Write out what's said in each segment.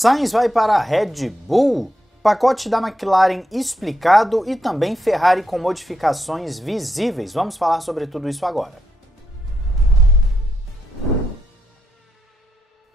Sainz vai para a Red Bull, pacote da McLaren explicado e também Ferrari com modificações visíveis. Vamos falar sobre tudo isso agora.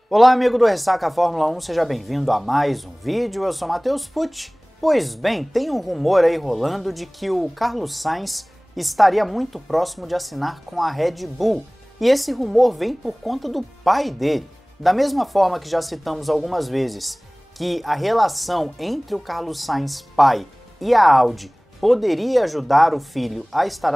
Olá, amigo do Ressaca Fórmula 1, seja bem-vindo a mais um vídeo. Eu sou Matheus Pucci. Pois bem, tem um rumor aí rolando de que o Carlos Sainz estaria muito próximo de assinar com a Red Bull. E esse rumor vem por conta do pai dele. Da mesma forma que já citamos algumas vezes que a relação entre o Carlos Sainz pai e a Audi poderia ajudar o filho a estar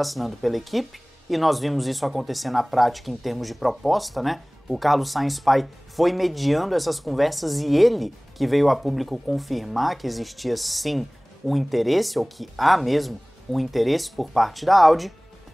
assinando pela equipe, e nós vimos isso acontecer na prática em termos de proposta, né? O Carlos Sainz pai foi mediando essas conversas e ele que veio a público confirmar que existia sim um interesse, ou que há mesmo um interesse por parte da Audi.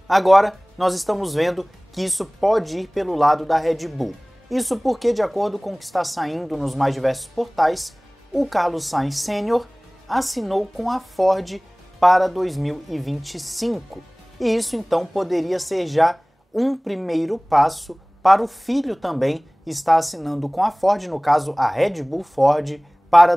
Agora nós estamos vendo que isso pode ir pelo lado da Red Bull. Isso porque, de acordo com o que está saindo nos mais diversos portais, o Carlos Sainz Sênior assinou com a Ford para 2025. E isso então poderia ser já um primeiro passo para o filho também estar assinando com a Ford, no caso a Red Bull Ford, para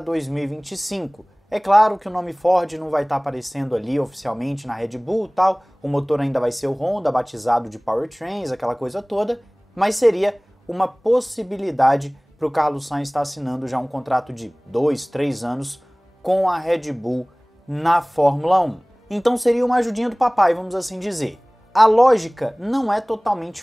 2025. É claro que o nome Ford não vai estar aparecendo ali oficialmente na Red Bull tal, o motor ainda vai ser o Honda, batizado de Powertrains, aquela coisa toda, mas seria uma possibilidade para o Carlos Sainz estar assinando já um contrato de dois, três anos com a Red Bull na Fórmula 1. Então seria uma ajudinha do papai, vamos assim dizer. A lógica não é totalmente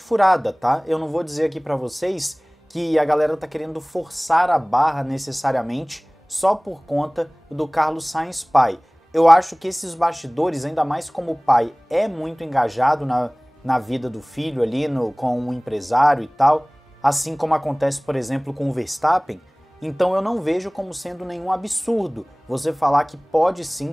furada, tá? Eu não vou dizer aqui para vocês que a galera tá querendo forçar a barra necessariamente só por conta do Carlos Sainz pai. Eu acho que esses bastidores, ainda mais como o pai é muito engajado na, na vida do filho ali, no, com um empresário e tal, assim como acontece, por exemplo, com o Verstappen, então eu não vejo como sendo nenhum absurdo você falar que pode sim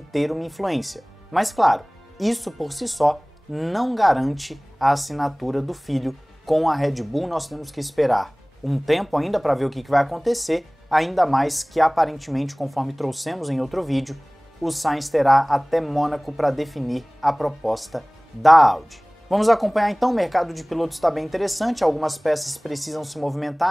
ter uma influência. Mas claro, isso por si só não garante a assinatura do filho com a Red Bull. Nós temos que esperar um tempo ainda para ver o que vai acontecer, ainda mais que aparentemente, conforme trouxemos em outro vídeo, o Sainz terá até Mônaco para definir a proposta da Audi. Vamos acompanhar então, o mercado de pilotos está bem interessante, algumas peças precisam se movimentar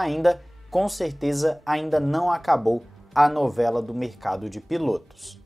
ainda, com certeza ainda não acabou a novela do mercado de pilotos.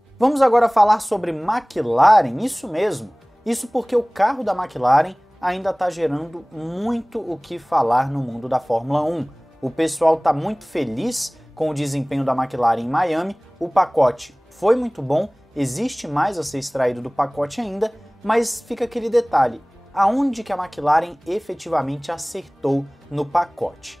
Vamos agora falar sobre McLaren, isso mesmo. Isso porque o carro da McLaren ainda está gerando muito o que falar no mundo da Fórmula 1. O pessoal está muito feliz com o desempenho da McLaren em Miami, o pacote foi muito bom existe mais a ser extraído do pacote ainda, mas fica aquele detalhe: aonde que a McLaren efetivamente acertou no pacote?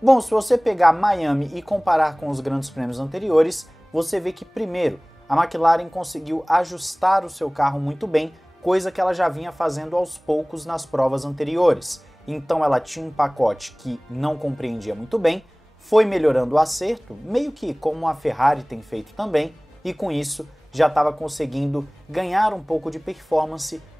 Bom, se você pegar Miami e comparar com os grandes prêmios anteriores, você vê que primeiro a McLaren conseguiu ajustar o seu carro muito bem, coisa que ela já vinha fazendo aos poucos nas provas anteriores. Então ela tinha um pacote que não compreendia muito bem, foi melhorando o acerto, meio que como a Ferrari tem feito também, e com isso já estava conseguindo ganhar um pouco de performance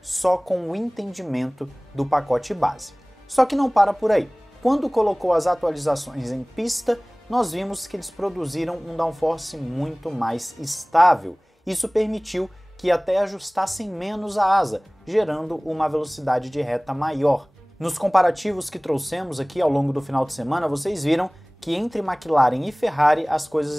só com o entendimento do pacote base. Só que não para por aí. Quando colocou as atualizações em pista, nós vimos que eles produziram um downforce muito mais estável. Isso permitiu que até ajustassem menos a asa, gerando uma velocidade de reta maior. Nos comparativos que trouxemos aqui ao longo do final de semana, vocês viram que entre McLaren e Ferrari as coisas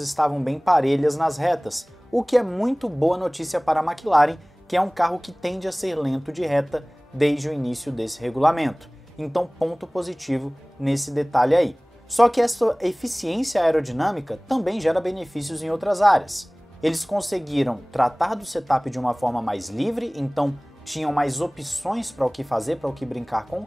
estavam bem parelhas nas retas, o que é muito boa notícia para a McLaren, que é um carro que tende a ser lento de reta desde o início desse regulamento. Então, ponto positivo nesse detalhe aí. Só que essa eficiência aerodinâmica também gera benefícios em outras áreas. Eles conseguiram tratar do setup de uma forma mais livre, então tinham mais opções para o que fazer, para o que brincar com o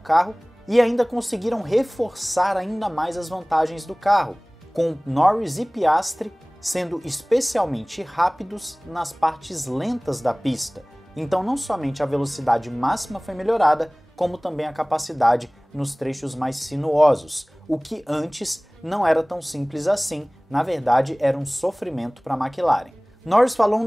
carro, e ainda conseguiram reforçar ainda mais as vantagens do carro, com Norris e Piastri sendo especialmente rápidos nas partes lentas da pista. Então, não somente a velocidade máxima foi melhorada, como também a capacidade nos trechos mais sinuosos, o que antes não era tão simples assim, na verdade era um sofrimento para a McLaren. Norris falou um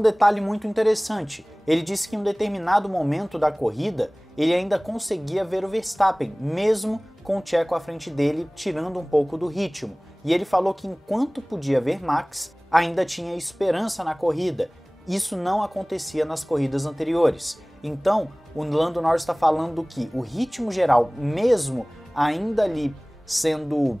detalhe muito interessante. Ele disse que em um determinado momento da corrida ele ainda conseguia ver o Verstappen, mesmo com o Checo à frente dele, tirando um pouco do ritmo. E ele falou que enquanto podia ver Max, ainda tinha esperança na corrida. Isso não acontecia nas corridas anteriores. Então, o Lando Norris está falando que o ritmo geral, mesmo ainda ali sendo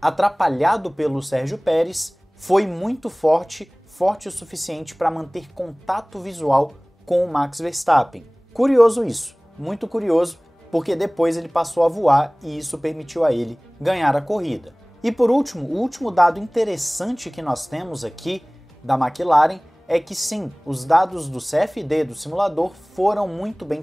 atrapalhado pelo Sérgio Pérez, foi muito forte, forte o suficiente para manter contato visual com o Max Verstappen. Curioso isso, muito curioso, porque depois ele passou a voar e isso permitiu a ele ganhar a corrida. E por último, o último dado interessante que nós temos aqui da McLaren é que sim, os dados do CFD do simulador foram muito bem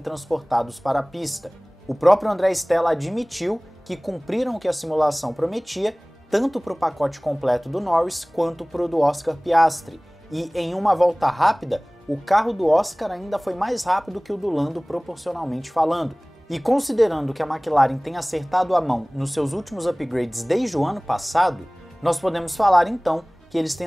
transportados para a pista. O próprio André Stella admitiu que cumpriram o que a simulação prometia, tanto para o pacote completo do Norris quanto para o do Oscar Piastri. E em uma volta rápida, o carro do Oscar ainda foi mais rápido que o do Lando proporcionalmente falando. E considerando que a McLaren tem acertado a mão nos seus últimos upgrades desde o ano passado, nós podemos falar então que eles têm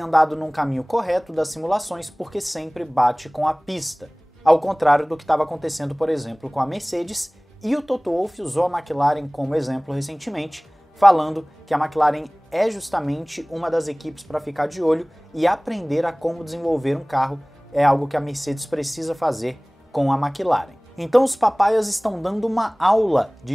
andado num caminho correto das simulações porque sempre bate com a pista. Ao contrário do que estava acontecendo, por exemplo, com a Mercedes, e o Toto Wolff usou a McLaren como exemplo recentemente, falando que a McLaren é justamente uma das equipes para ficar de olho e aprender a como desenvolver um carro é algo que a Mercedes precisa fazer com a McLaren. Então os papaias estão dando uma aula de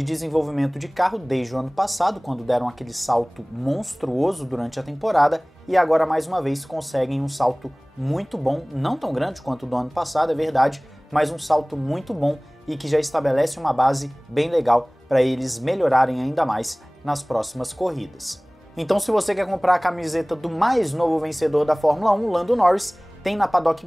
desenvolvimento de carro desde o ano passado, quando deram aquele salto monstruoso durante a temporada, e agora mais uma vez conseguem um salto muito bom, não tão grande quanto o do ano passado, é verdade, mas um salto muito bom e que já estabelece uma base bem legal para eles melhorarem ainda mais nas próximas corridas. Então, se você quer comprar a camiseta do mais novo vencedor da Fórmula 1, Lando Norris, tem na Paddock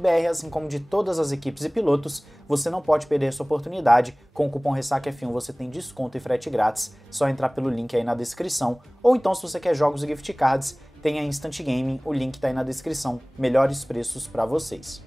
BR, assim como de todas as equipes e pilotos. Você não pode perder essa oportunidade. Com o cupom RessacaF1 você tem desconto e frete grátis. Só entrar pelo link aí na descrição. Ou então, se você quer jogos e gift cards, tem a Instant Gaming, o link está aí na descrição. Melhores preços para vocês.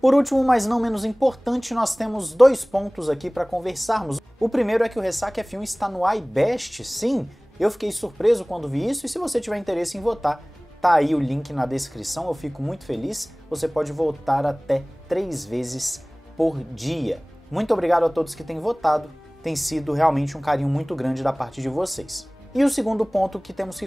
Por último, mas não menos importante, nós temos dois pontos aqui para conversarmos. O primeiro é que o Ressaca F1 está no iBest, sim, eu fiquei surpreso quando vi isso e se você tiver interesse em votar, tá aí o link na descrição, eu fico muito feliz. Você pode votar até três vezes por dia. Muito obrigado a todos que têm votado, tem sido realmente um carinho muito grande da parte de vocês. E o segundo ponto que temos que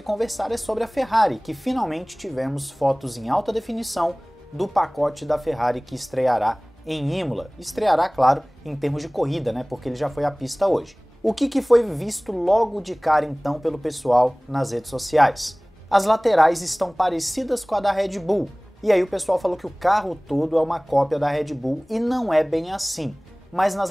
conversar é sobre a Ferrari, que finalmente tivemos fotos em alta definição do pacote da Ferrari que estreará em Imola. Estreará, claro, em termos de corrida, né? Porque ele já foi à pista hoje. O que, que foi visto logo de cara então pelo pessoal nas redes sociais? As laterais estão parecidas com a da Red Bull, e aí o pessoal falou que o carro todo é uma cópia da Red Bull e não é bem assim. Mas nas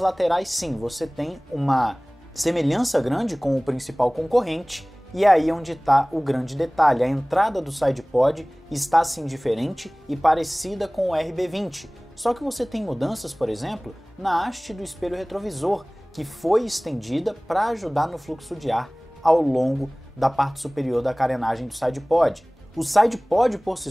laterais sim, você tem uma semelhança grande com o principal concorrente, e é aí onde está o grande detalhe. A entrada do sidepod está sim diferente e parecida com o RB20. Só que você tem mudanças, por exemplo, na haste do espelho retrovisor, que foi estendida para ajudar no fluxo de ar ao longo da parte superior da carenagem do sidepod. O sidepod por si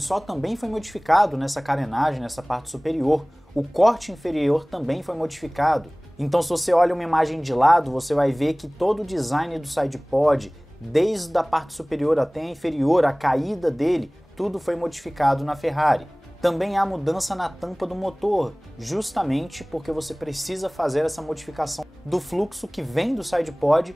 só também foi modificado nessa carenagem, nessa parte superior. O corte inferior também foi modificado. Então, se você olha uma imagem de lado, você vai ver que todo o design do sidepod, desde a parte superior até a inferior, a caída dele, tudo foi modificado na Ferrari. Também há mudança na tampa do motor, justamente porque você precisa fazer essa modificação do fluxo que vem do sidepod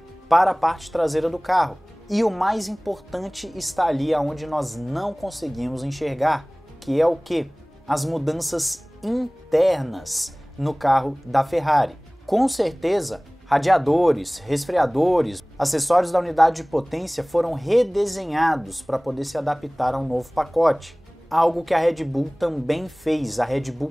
para a parte traseira do carro. E o mais importante está ali aonde nós não conseguimos enxergar, que é o que? As mudanças internas no carro da Ferrari. Com certeza, radiadores, resfriadores, acessórios da unidade de potência foram redesenhados para poder se adaptar ao novo pacote algo que a Red Bull também fez. A Red Bull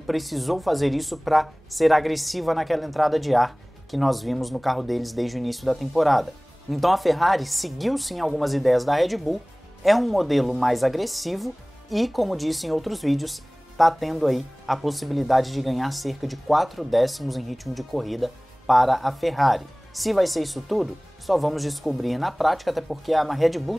precisou fazer isso para ser agressiva naquela entrada de ar que nós vimos no carro deles desde o início da temporada. Então a Ferrari seguiu sim algumas ideias da Red Bull, é um modelo mais agressivo e, como disse em outros vídeos, está tendo aí a possibilidade de ganhar cerca de 4 décimos em ritmo de corrida para a Ferrari. Se vai ser isso tudo, só vamos descobrir na prática, até porque a Red Bull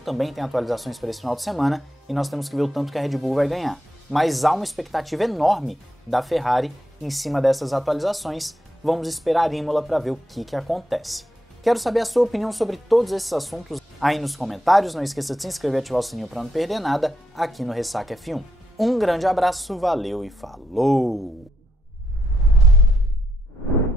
também tem atualizações para esse final de semana e nós temos que ver o tanto que a Red Bull vai ganhar. Mas há uma expectativa enorme da Ferrari em cima dessas atualizações. Vamos esperar Imola para ver o que, que acontece. Quero saber a sua opinião sobre todos esses assuntos aí nos comentários. Não esqueça de se inscrever e ativar o sininho para não perder nada aqui no Ressaca F1. Um grande abraço, valeu e falou!